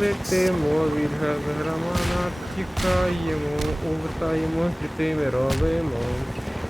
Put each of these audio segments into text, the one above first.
Летимо від громана, тікаємо, увертаємо, ми робимо.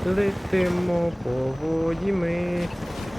Летимо по воді ми.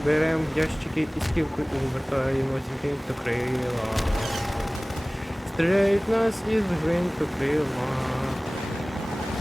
Беремо ящики і скілки увертаємо з гвинтокрила. Стріляють нас із гвинтокрила.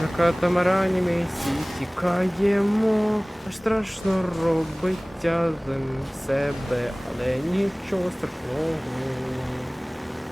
На катамарані ми всі тікаємо. Аж страшно робить з себе, але нічого страшного.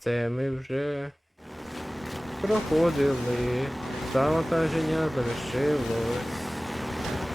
Це ми вже проходили. Завантаження завершилось.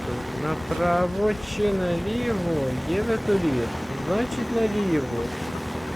Тут направо чи наліво є вертоліт. Значить наліво.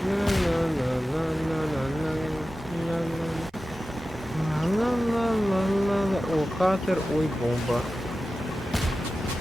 На-на-на-на-на-на-на-на. На-на-на-на-на. О, катер, ой, бомба.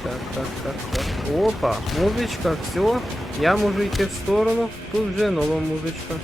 Так, так, так, так. Опа, музичка, все. Я можу йти в сторону. Тут вже нова музичка.